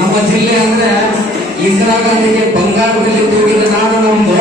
ನಮ್ಮ ಜಿಲ್ಲೆ ಅಂದ್ರೆ ಇಂದಿರಾ ಗಾಂಧಿಗೆ ಬಂಗಾರದಲ್ಲಿ ತೂಗಿದ ನಾಡು ನಮ್ದು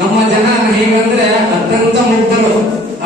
ನಮ್ಮ ಜನ ಹೇಗಂದ್ರೆ ಅತ್ಯಂತ ಮುಗ್ಧರು.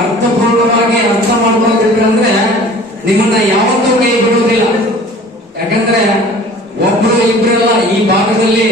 ಅರ್ಥಪೂರ್ಣವಾಗಿ ಅರ್ಥ ಅಂದ್ರೆ ನಿಮ್ಮನ್ನ ಯಾವತ್ತೂ ಕೈ ಬಿಡುವುದಿಲ್ಲ. ಯಾಕಂದ್ರೆ ಒಬ್ರು ಇಬ್ರೆಲ್ಲ ಈ ಭಾಗದಲ್ಲಿ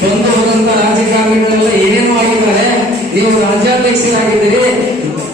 ಬಂದು ಹೋದಂತ ರಾಜಕಾರಣಿಗಳೆಲ್ಲ ಏನೇನು ಆಗಿದ್ದಾರೆ. ನೀವು ರಾಜ್ಯಾಧ್ಯಕ್ಷರಾಗಿದ್ದೀರಿ.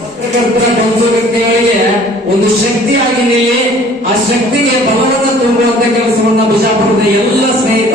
ಪತ್ರಕರ್ತರ ಬಂಧು ವ್ಯಕ್ತಿಗಳಿಗೆ ಒಂದು ಶಕ್ತಿಯಾಗಿ ನಿಲ್ಲಿ, ಆ ಶಕ್ತಿಗೆ ಬಲವನ್ನು ತುಂಬುವಂತ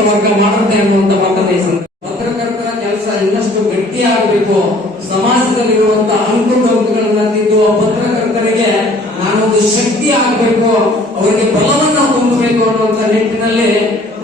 ವರ್ಗ ಮಾಡುತ್ತೆ ಅನ್ನುವಂತ ಮಾತನ್ನ ಈ ಪತ್ರಕರ್ತರ ಕೆಲಸ ಇನ್ನಷ್ಟು ಗಟ್ಟಿಯಾಗಬೇಕು ಸಮಾಜದಲ್ಲಿರುವಂತಹ ಅಂಕು ಡೊಂಕುಗಳನ್ನ ತಿದ್ದು ಪತ್ರಕರ್ತರಿಗೆ ನಾನೊಂದು ಶಕ್ತಿ ಆಗ್ಬೇಕು. ಅವರಿಗೆ ಬಲವನ್ನ ತುಂಬಬೇಕು ಅನ್ನುವಂತ ನಿಟ್ಟಿನಲ್ಲಿ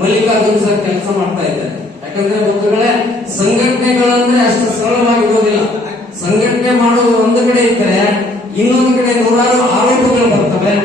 ಮಲ್ಲಿಕಾರ್ಜುನ್ ಸರ್ ಕೆಲಸ ಮಾಡ್ತಾ ಇದ್ದಾರೆ. ಯಾಕಂದ್ರೆ ಬಂಧುಗಳೇ ಸಂಘಟನೆಗಳಂದ್ರೆ ಅಷ್ಟು ಸರಳವಾಗಿರೋದಿಲ್ಲ ಸಂಘಟನೆ ಮಾಡೋದು ಒಂದು ಕಡೆ ಇದ್ರೆ ಇನ್ನೊಂದು ಕಡೆ ನೂರಾರು ಆರೋಪಗಳು ಬರ್ತವೆ.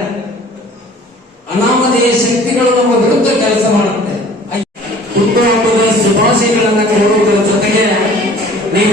ಅನಾಮಧೇಯ ಶಕ್ತಿಗಳು ನಮ್ಮ ವಿರುದ್ಧ ಕೆಲಸ ಮಾಡುತ್ತೆ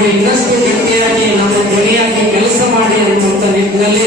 ಇನ್ನಷ್ಟು ಗಟ್ಟಿಯಾಗಿ ನಮ್ಮ ಧ್ವನಿಯಾಗಿ ಕೆಲಸ ಮಾಡಿ ಅನ್ನುವಂಥ ನಿಟ್ಟಿನಲ್ಲಿ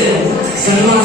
ಸನ್ಮಾನವನ್ನು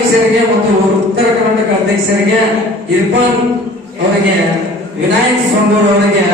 ರಾಜ್ಯಾಧ್ಯಕ್ಷರಿಗೆ ಮತ್ತು ಉತ್ತರ ಕರ್ನಾಟಕ ಅಧ್ಯಕ್ಷರಿಗೆ ಇರ್ಫಾನ್ ಅವರಿಗೆ ವಿನಾಯಕ್ ಸ್ವಾಮಿ ಅವರಿಗೆ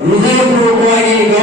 ಹೃದಯಪೂರ್ವಕವಾಗಿ ಗೌರವ